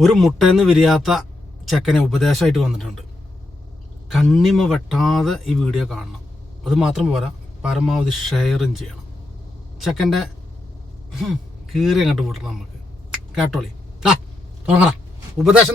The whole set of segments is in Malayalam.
ഒരു മുട്ടയെന്ന് വിരിയാത്ത ചെക്കനെ ഉപദേശമായിട്ട് വന്നിട്ടുണ്ട്. കണ്ണിമ വെട്ടാതെ ഈ വീഡിയോ കാണണം. അത് മാത്രം പോരാ പരമാവധി ഷെയറും ചെയ്യണം. ചെക്കന്റെ കീറി അങ്ങോട്ട് വിടണം നമുക്ക്. കേട്ടോളി. ദാ, തുടങ്ങടാ. ഉപദേശം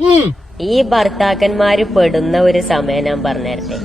ഉം. ഈ ഭർത്താക്കന്മാര് പെടുന്ന ഒരു സമയം ഞാൻ പറഞ്ഞേരട്ടെ.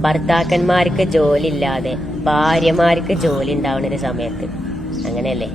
ഭർത്താക്കന്മാർക്ക് ജോലി ഇല്ലാതെ ഭാര്യമാർക്ക് ജോലി ഉണ്ടാവുന്ന ഒരു സമയത്ത്. അങ്ങനെയല്ലേ?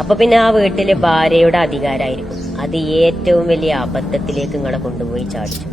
അപ്പൊ പിന്നെ ആ വീട്ടിൽ ഭാര്യയുടെ അധികാരമായിരിക്കും അത് ഏറ്റവും വലിയ അബദ്ധത്തിലേക്ക് നിങ്ങളെ കൊണ്ടുപോയി ചാടിച്ചു.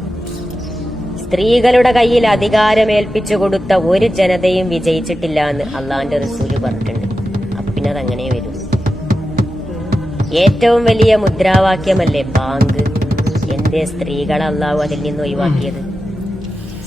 സ്ത്രീകളുടെ കയ്യിൽ അധികാരമേൽപ്പിച്ചു കൊടുത്ത ഒരു ജനതയും വിജയിച്ചിട്ടില്ല എന്ന് അള്ളാന്റെ റസൂൽ പറഞ്ഞിട്ടുണ്ട്. അപ്പൊ പിന്നെ അതങ്ങനെ വരും. ഏറ്റവും വലിയ മുദ്രാവാക്യമല്ലേ ബാങ്ക്? എന്തേ സ്ത്രീകളെ അള്ളാഹു അതിൽ നിന്ന് ഒഴിവാക്കിയത്?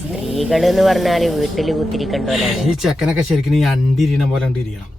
സ്ത്രീകൾ എന്ന് പറഞ്ഞാൽ വീട്ടിൽ കുത്തിരിക്കണ്ടോലാണ് ഈ ചെക്കനൊക്കെ ശരിക്കും ഈ അണ്ടിരിയണ പോലെ അണ്ടിരിക്കണം.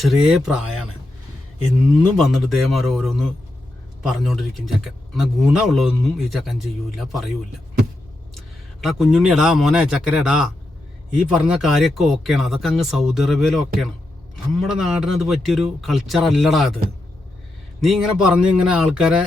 ചെറിയ പ്രായമാണ് എന്നും വന്നിട്ട് ഇതേമാരെ ഓരോന്ന് പറഞ്ഞുകൊണ്ടിരിക്കും ചെക്കൻ. എന്നാൽ ഗുണമുള്ളതൊന്നും ഈ ചക്കൻ ചെയ്യൂല പറയൂല. എടാ കുഞ്ഞുണ്ണി എടാ മോനെ ചക്കര എടാ ഈ പറഞ്ഞ കാര്യമൊക്കെ ഓക്കെയാണ്. അതൊക്കെ അങ്ങ് സൗദി അറേബ്യയിലും ഓക്കെയാണ്. നമ്മുടെ നാടിനത് പറ്റിയൊരു കൾച്ചർ അല്ലടാ അത്. നീ ഇങ്ങനെ പറഞ്ഞ് ഇങ്ങനെ ആൾക്കാരെ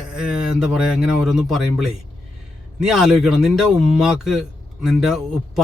എന്താ പറയുക ഇങ്ങനെ ഓരോന്ന് പറയുമ്പോഴേ നീ ആലോചിക്കണം. നിന്റെ ഉമ്മാക്ക് നിന്റെ ഉപ്പ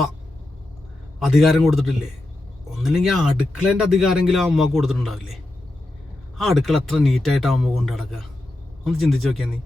അധികാരം കൊടുത്തിട്ടില്ലേ? ഒന്നില്ലെങ്കിൽ ആ അടുക്കളേന്റെ അധികാരമെങ്കിലും ആ അമ്മ കൊടുത്തിട്ടുണ്ടാവില്ലേ? ആ അടുക്കള എത്ര നീറ്റായിട്ട് ആ അമ്മ കൊണ്ട് നടക്കുക. ഒന്ന് ചിന്തിച്ച് നോക്കിയാൽ നീ.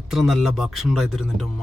എത്ര നല്ല ഭക്ഷണം ഉണ്ടായി തരും നിന്റെ ഉമ്മ.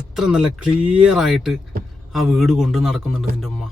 എത്ര നല്ല ക്ലിയർ ആയിട്ട് ആ വീട് കൊണ്ട് നടക്കുന്നുണ്ട് നിന്റെ ഉമ്മ.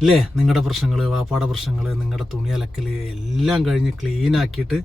അല്ലേ നിങ്ങളുടെ പ്രശ്നങ്ങൾ വാപ്പാടെ പ്രശ്നങ്ങൾ നിങ്ങളുടെ തുണി അലക്കൽ എല്ലാം കഴിഞ്ഞ് ക്ലീൻ ആക്കിയിട്ട്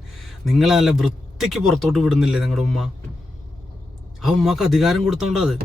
നിങ്ങളെ നല്ല വൃത്തിക്ക് പുറത്തോട്ട് വിടുന്നില്ലേ നിങ്ങളുടെ ഉമ്മ? ആ ഉമ്മക്ക് അധികാരം കൊടുത്തോണ്ടാ അത്.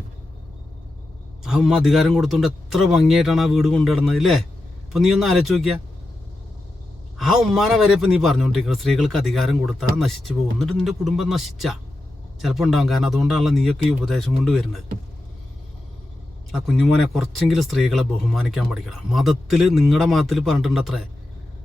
ആ ഉമ്മ അധികാരം കൊടുത്തോണ്ട് എത്ര ഭംഗിയായിട്ടാണ് ആ വീട് കൊണ്ടുവരുന്നത് ഇല്ലേ അപ്പൊ നീ ഒന്ന് ആലോചിച്ച് നോക്കിയ. ആ ഉമ്മാനെ വരെ ഇപ്പൊ നീ പറഞ്ഞുകൊണ്ടിരിക്കുന്നത് സ്ത്രീകൾക്ക് അധികാരം കൊടുത്താൽ നശിച്ചു പോകും. എന്നിട്ട് നിന്റെ കുടുംബം നശിച്ച? ചിലപ്പോൾ ഉണ്ടാവും. കാരണം അതുകൊണ്ടാണല്ലോ നീയൊക്കെ ഈ ഉപദേശം കൊണ്ട് വരുന്നത്. ആ കുഞ്ഞുമോനെ കുറച്ചെങ്കിലും സ്ത്രീകളെ ബഹുമാനിക്കാൻ പഠിക്കണം. മതത്തിൽ നിങ്ങളുടെ മതത്തിൽ പറഞ്ഞിട്ടുണ്ട് അത്രേ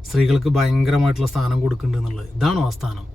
സ്ത്രീകൾക്ക് ഭയങ്കരമായിട്ടുള്ള സ്ഥാനം കൊടുക്കുന്നുണ്ട് എന്നുള്ളത്. ഇതാണോ ആ സ്ഥാനം?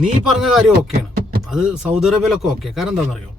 നീ പറഞ്ഞ കാര്യം ഓക്കെയാണ്. അത് സൗദി അറേബ്യയിലൊക്കെ ഓക്കെ കാരണം എന്താണെന്നറിയോ?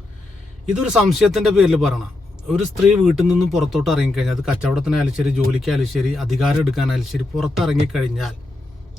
ഇതൊരു സംശയത്തിന്റെ പേരിൽ പറയണം ഒരു സ്ത്രീ വീട്ടിൽ നിന്നും പുറത്തോട്ട് ഇറങ്ങിക്കഴിഞ്ഞാൽ അത് കച്ചവടത്തിനായാലും ശരി ജോലിക്കായാലും ശരി അധികാരം എടുക്കാനായാലും ശരി പുറത്തിറങ്ങിക്കഴിഞ്ഞാൽ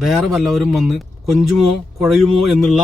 വേറെ വല്ലവരും വന്ന് കൊഞ്ചുമോ കുഴയുമോ എന്നുള്ള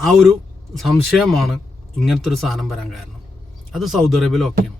ആ ഒരു സംശയമാണ് ഇങ്ങനത്തെ ഒരു സാധനം വരാൻ കാരണം. അത് സൗദി അറേബ്യയിൽ ഓക്കെയാണ്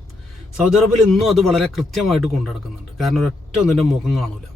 സൗദി അറേബ്യയിൽ ഇന്നും അത് വളരെ കൃത്യമായിട്ട് കൊണ്ടു നടക്കുന്നുണ്ട് കാരണം ഒരൊറ്റ ഒന്നിന്റെ മുഖം കാണൂല.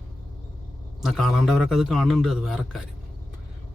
എന്നാൽ കാണാണ്ടവരൊക്കെ അത് കാണുന്നുണ്ട് അത് വേറെ കാര്യം.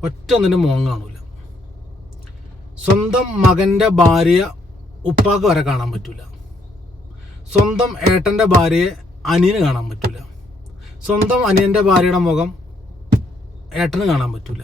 ഒറ്റ ഒന്നിന്റെ മുഖം കാണൂല. സ്വന്തം മകന്റെ ഭാര്യ ഉപ്പാക്ക് വരെ കാണാൻ പറ്റില്ല സ്വന്തം ഏട്ടന്റെ ഭാര്യയെ അനിയന് കാണാൻ പറ്റില്ല സ്വന്തം അനിയന്റെ ഭാര്യയുടെ മുഖം ഏട്ടന് കാണാൻ പറ്റില്ല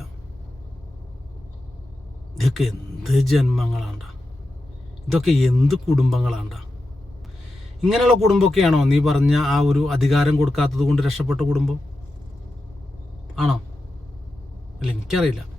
ഇതൊക്കെ എന്ത് ജന്മങ്ങളാണ്ട? ഇതൊക്കെ എന്ത് കുടുംബങ്ങളാണ്ട? ഇങ്ങനെയുള്ള കുടുംബമൊക്കെയാണോ നീ പറഞ്ഞ ആ ഒരു അധികാരം കൊടുക്കാത്തത് കൊണ്ട് രക്ഷപ്പെട്ട കുടുംബം? ആണോ? അല്ല എനിക്കറിയില്ല.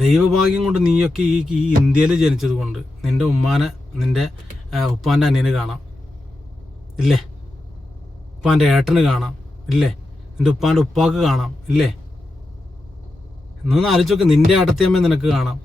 ദൈവഭാഗ്യം കൊണ്ട് നീയൊക്കെ ഈ ഈ ഇന്ത്യയിൽ ജനിച്ചത് കൊണ്ട് നിന്റെ ഉമ്മാനെ നിന്റെ ഉപ്പാന്റെ അനിയന് കാണാം. ഇല്ലേ? ഉപ്പാന്റെ ഏട്ടന് കാണാം. ഇല്ലേ? നിന്റെ ഉപ്പാന്റെ ഉപ്പാക്ക് കാണാം. ഇല്ലേ? എന്നൊന്ന് ആലോചിച്ചൊക്കെ. നിന്റെ ഏട്ടത്തിയമ്മ നിനക്ക് കാണാം.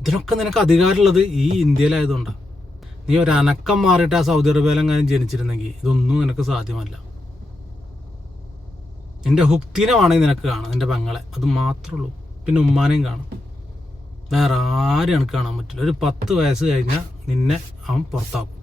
ഇതിനൊക്കെ നിനക്ക് അധികാരമുള്ളത് ഈ ഇന്ത്യയിലായതുകൊണ്ടാണ് നീ ഒരു അനക്കം മാറിയിട്ട് ആ സൗദി അറേബ്യയിലെങ്ങാനും ജനിച്ചിരുന്നെങ്കിൽ ഇതൊന്നും നിനക്ക് സാധ്യമല്ല. നിന്റെ ഹുക്തിനെ വേണമെങ്കിൽ നിനക്ക് കാണാം. നിന്റെ പെങ്ങളെ. അത് മാത്രമേ ഉള്ളൂ. പിന്നെ ഉമ്മാനെയും കാണും. വേറെ ആരും എനിക്ക് കാണാൻ പറ്റില്ല. ഒരു പത്ത് വയസ്സ് കഴിഞ്ഞാൽ നിന്നെ അവൻ പുറത്താക്കും.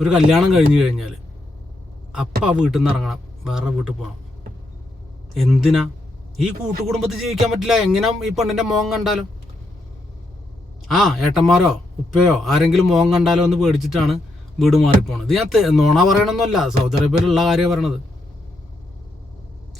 ഒരു കല്യാണം കഴിഞ്ഞു കഴിഞ്ഞാൽ അപ്പം ആ വീട്ടിൽ നിന്ന് ഇറങ്ങണം. വേറെ വീട്ടിൽ പോകണം എന്തിനാ? ഈ കൂട്ടുകുടുംബത്തിൽ ജീവിക്കാൻ പറ്റില്ല. എങ്ങനെ ഈ പെണ്ണിന്റെ മോൻ കണ്ടാലോ? ആ ഏട്ടന്മാരോ ഉപ്പയോ ആരെങ്കിലും മോൻ കണ്ടാലോ എന്ന് പേടിച്ചിട്ടാണ് വീട് മാറിപ്പോണത്. ഇത് ഞാൻ നുണ പറയണമെന്നല്ല സൗദി അറേബ്യയിലുള്ള കാര്യമാണ് പറയണത്.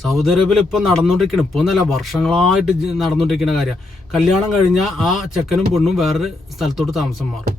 സൗദി അറേബ്യയിൽ ഇപ്പം നടന്നുകൊണ്ടിരിക്കണം. ഇപ്പം എന്നല്ല വർഷങ്ങളായിട്ട് നടന്നുകൊണ്ടിരിക്കുന്ന കാര്യമാണ് കല്യാണം കഴിഞ്ഞാൽ ആ ചെക്കനും പെണ്ണും വേറൊരു സ്ഥലത്തോട്ട് താമസം മാറും.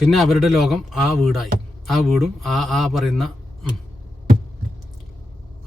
പിന്നെ അവരുടെ ലോകം ആ വീടായി. ആ വീടും ആ ആ പറയുന്ന.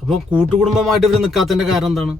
അപ്പോൾ കൂട്ടുകുടുംബമായിട്ട് ഇവർ നിൽക്കാത്തതിന്റെ കാരണം എന്താണ്?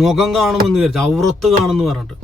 മുഖം കാണുമെന്ന് വിചാരിച്ചു ഔറത്ത് കാണുമെന്ന് പറഞ്ഞിട്ട്.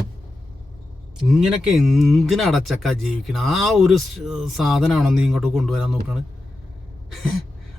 ഇങ്ങനെയൊക്കെ എന്തിനടച്ചക്ക ജീവിക്കണം? ആ ഒരു സാധനമാണോ നീ ഇങ്ങോട്ട് കൊണ്ടുവരാൻ നോക്കണത്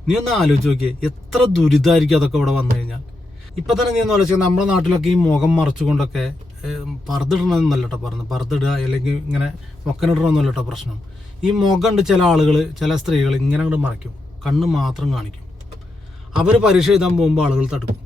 നീ ഒന്ന് ആലോചിച്ച് നോക്കിയേ. എത്ര ദുരിതമായിരിക്കും അതൊക്കെ ഇവിടെ വന്നു കഴിഞ്ഞാൽ. ഇപ്പൊ തന്നെ നീ ഒന്ന് ആലോചിക്കുക നമ്മുടെ നാട്ടിലൊക്കെ ഈ മുഖം മറച്ചുകൊണ്ടൊക്കെ പറതിടണമെന്നല്ല കേട്ടോ പറഞ്ഞു. പറത്തിടുക അല്ലെങ്കിൽ ഇങ്ങനെ മൊക്കനിടണമെന്നല്ല കേട്ടോ പ്രശ്നം. ഈ മുഖം ഉണ്ട് ചില ആളുകൾ ചില സ്ത്രീകൾ ഇങ്ങനെ അങ്ങോട്ട് മറയ്ക്കും കണ്ണ് മാത്രം കാണിക്കും. അവർ പരീക്ഷ എഴുതാൻ പോകുമ്പോൾ ആളുകൾ തടുക്കും.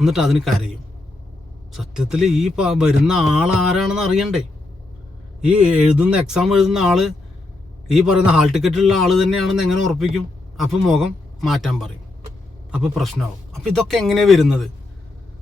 എന്നിട്ട് അതിന് കരയും. സത്യത്തിൽ ഈ വരുന്ന ആൾ ആരാണെന്ന് അറിയണ്ടേ? ഈ എഴുതുന്ന എക്സാം എഴുതുന്ന ആൾ ഈ പറയുന്ന ഹാൾ ടിക്കറ്റുള്ള ആൾ തന്നെയാണെന്ന് എങ്ങനെ ഉറപ്പിക്കും? അപ്പം മുഖം മാറ്റാൻ പറയും. അപ്പോൾ പ്രശ്നമാവും. അപ്പം ഇതൊക്കെ എങ്ങനെയാണ് വരുന്നത്?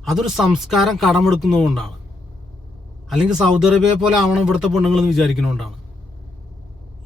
അതൊരു സംസ്കാരം കടമെടുക്കുന്നതുകൊണ്ടാണ്. അല്ലെങ്കിൽ സൗദി അറേബ്യയെ പോലെ ആവണം ഇവിടുത്തെ പെണ്ണുങ്ങളെന്ന് വിചാരിക്കുന്നതുകൊണ്ടാണ്.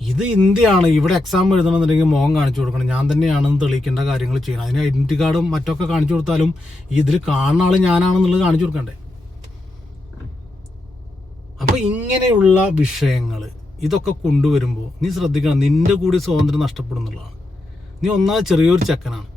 ഇത് ഇന്ത്യയാണ്. ഇവിടെ എക്സാം എഴുതണമെന്നുണ്ടെങ്കിൽ മുഖം കാണിച്ചു കൊടുക്കണം. ഞാൻ തന്നെയാണെന്ന് തെളിയിക്കേണ്ട കാര്യങ്ങൾ ചെയ്യണം. അതിന് ഐഡന്റിറ്റി കാർഡും മറ്റൊക്കെ കാണിച്ചു കൊടുത്താലും ഇതിൽ കാണുന്ന ആൾ ഞാനാണെന്നുള്ളത് കാണിച്ചു കൊടുക്കണ്ടേ? അപ്പൊ ഇങ്ങനെയുള്ള വിഷയങ്ങൾ ഇതൊക്കെ കൊണ്ടുവരുമ്പോൾ നീ ശ്രദ്ധിക്കണം. നിന്റെ കൂടി സ്വാതന്ത്ര്യം നഷ്ടപ്പെടുന്നുള്ളതാണ് നീ ഒന്നാമത് ചെറിയൊരു ചക്കനാണ്.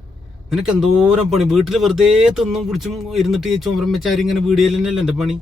നിനക്ക് എന്തോരം പണി? വീട്ടിൽ വെറുതെ തിന്നും കുടിച്ചും ഇരുന്നിട്ട് ഈ ചുമരം വെച്ചാരി ഇങ്ങനെ വീടിയൽ എന്റെ പണി?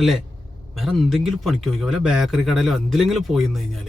അല്ലേ? വേറെ എന്തെങ്കിലും പണിക്ക് പോയിക്കോ? വല്ല ബേക്കറി കടയിലോ എന്തിലെങ്കിലും പോയി എന്ന് കഴിഞ്ഞാൽ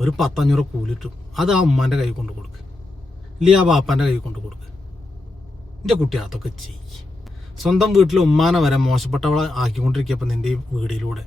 ഒരു പത്തഞ്ഞൂറ് കൂലിട്ടും. അത് ആ ഉമ്മാന്റെ കൈ കൊണ്ട് കൊടുക്ക്. ഇല്ലേ ആ ബാപ്പാന്റെ കൈ കൊണ്ട് കൊടുക്ക്. എന്റെ കുട്ടി അതൊക്കെ ചെയ്യ്. സ്വന്തം വീട്ടിൽ ഉമ്മാനെ വരെ മോശപ്പെട്ടവളെ ആക്കിക്കൊണ്ടിരിക്കുക അപ്പം നിന്റെ ഈ വീടിലൂടെ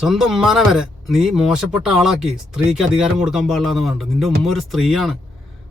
സ്വന്തം ഉമ്മാനെ വരെ നീ മോശപ്പെട്ട ആളാക്കി സ്ത്രീക്ക് അധികാരം കൊടുക്കാൻ പാടില്ല എന്ന് പറഞ്ഞിട്ട് നിന്റെ ഉമ്മ ഒരു സ്ത്രീയാണ്.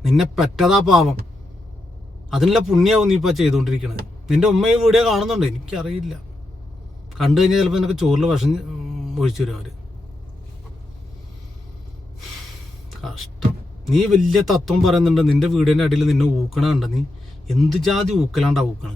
നിന്നെ പറ്റതാ പാവം. അതിനുള്ള പുണ്യാവും നീ ഇപ്പോൾ ചെയ്തുകൊണ്ടിരിക്കണത്. നിന്റെ ഉമ്മ ഈ വീഡിയോ കാണുന്നുണ്ട്? എനിക്കറിയില്ല. കണ്ടു കഴിഞ്ഞാൽ ചിലപ്പോൾ നിനക്ക് ചോറിൽ വിഷം ഒഴിച്ചു തരും അവർ. കഷ്ടം. നീ വലിയ തത്വം പറയുന്നുണ്ട്. നിന്റെ വീടിന്റെ അടിയിൽ നിന്നെ ഊക്കണുണ്ട് നീ എന്ത് ജാതി ഊക്കലാണ്ടാ ഊക്കണ്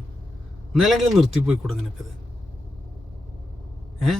എന്നാലെങ്കിലും നിർത്തിപ്പോയിക്കൂടെ നിനക്കത്? ഏ?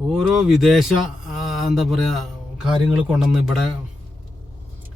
ഓരോ വിദേശ എന്താ പറയുക കാര്യങ്ങൾ കൊണ്ടുവന്ന് ഇവിടെ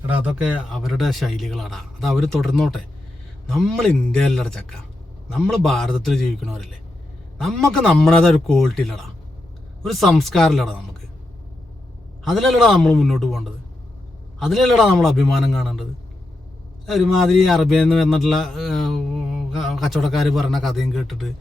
എടാ അതൊക്കെ അവരുടെ ശൈലികളാടാ. അത് അവർ തുടർന്നോട്ടെ. നമ്മൾ ഇന്ത്യയിലട ചക്ക. നമ്മൾ ഭാരതത്തിൽ ജീവിക്കുന്നവരല്ലേ. നമുക്ക് നമ്മുടേതായ ഒരു ക്വാളിറ്റി ഇല്ലടാ. ഒരു സംസ്കാരം ഇല്ലടാ നമുക്ക്. അതിലല്ലടാ നമ്മൾ മുന്നോട്ട് പോകേണ്ടത്. അതിലല്ലടാ നമ്മൾ അഭിമാനം കാണേണ്ടത്. ഒരുമാതിരി അറബിയിൽ നിന്ന് വന്നിട്ടുള്ള കച്ചവടക്കാർ പറഞ്ഞ കഥയും കേട്ടിട്ട്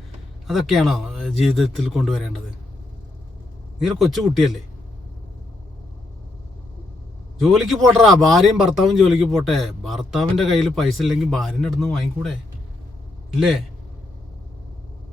അതൊക്കെയാണോ ജീവിതത്തിൽ കൊണ്ടുവരേണ്ടത്? നീ ഒരു കൊച്ചു കുട്ടിയല്ലേ? ജോലിക്ക് പോട്ടറാ ഭാര്യയും ഭർത്താവും ജോലിക്ക് പോട്ടെ. ഭർത്താവിന്റെ കയ്യിൽ പൈസ ഇല്ലെങ്കിൽ ഭാര്യന്റെ അടുത്ത് വാങ്ങിക്കൂടെ? ഇല്ലേ?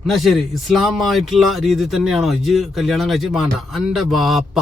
എന്നാ ശരി ഇസ്ലാമായിട്ടുള്ള രീതി തന്നെയാണോ? ഇജ് കല്യാണം കഴിച്ച് വേണ്ട എന്റെ ബാപ്പ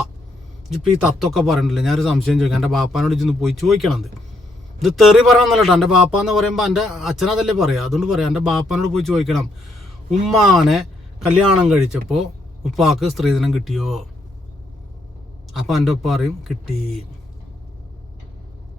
ഇപ്പം ഈ തത്വമൊക്കെ പറയണ്ടല്ലോ? ഞാനൊരു സംശയം ചോദിക്കാം എന്റെ ബാപ്പാനോട് ഇജൊന്ന് പോയി ചോദിക്കണം ഇത് തെറി പറയണമെന്നല്ല കേട്ടോ എന്റെ ബാപ്പ എന്ന് പറയുമ്പോൾ എന്റെ അച്ഛനതല്ലേ പറയാം? അതുകൊണ്ട് പറയാം എന്റെ ബാപ്പാനോട് പോയി ചോദിക്കണം. ഉമ്മാനെ കല്യാണം കഴിച്ചപ്പോൾ ഉപ്പാക്ക് സ്ത്രീധനം കിട്ടിയോ? അപ്പം എന്റെ ഉപ്പ പറയും കിട്ടി.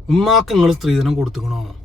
ഉമ്മാക്ക് നിങ്ങൾ സ്ത്രീധനം കൊടുത്തുക്കണോ?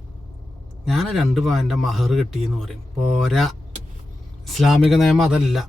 ഞാൻ രണ്ട് പവന്റെ മഹർ കിട്ടി എന്ന് പറയും. പോരാ. ഇസ്ലാമിക നിയമം അതല്ല.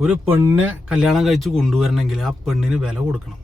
ഒരു പെണ്ണിനെ കല്യാണം കഴിച്ച് കൊണ്ടുവരണമെങ്കിൽ ആ പെണ്ണിന് വില കൊടുക്കണം.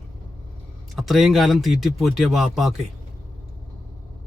അത്രയും കാലം തീറ്റിപ്പോറ്റിയ ബാപ്പാക്കേ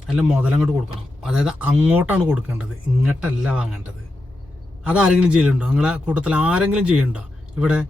അല്ല മുതലങ്ങോട്ട് കൊടുക്കണം. അതായത് അങ്ങോട്ടാണ് കൊടുക്കേണ്ടത് ഇങ്ങോട്ടല്ല വാങ്ങേണ്ടത്. അതാരെങ്കിലും ചെയ്യലുണ്ടോ? നിങ്ങളെ കൂട്ടത്തിൽ ആരെങ്കിലും ചെയ്യുന്നുണ്ടോ ഇവിടെ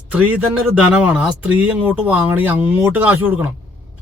സ്ത്രീ തന്നെ ഒരു ധനമാണ്. ആ സ്ത്രീ അങ്ങോട്ട് വാങ്ങണമെങ്കിൽ അങ്ങോട്ട് കാശ് കൊടുക്കണം.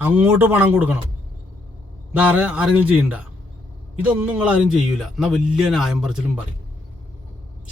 അങ്ങോട്ട് പണം കൊടുക്കണം. ഇതാരെ ആരെങ്കിലും ചെയ്യണ്ട. ഇതൊന്നും നിങ്ങൾ ആരും ചെയ്യൂല. എന്നാ വലിയ ന്യായം പറച്ചിലും പറയും.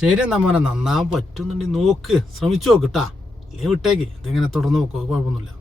ശരി എന്നാ മോനെ നന്നാവാൻ പറ്റുന്നുണ്ടെങ്കിൽ നോക്ക്. ശ്രമിച്ചു നോക്ക് കേട്ടാ ഇല്ലേ വിട്ടേക്ക്. ഇതിങ്ങനെ തുടർന്ന് നോക്കുക കുഴപ്പമൊന്നുമില്ല.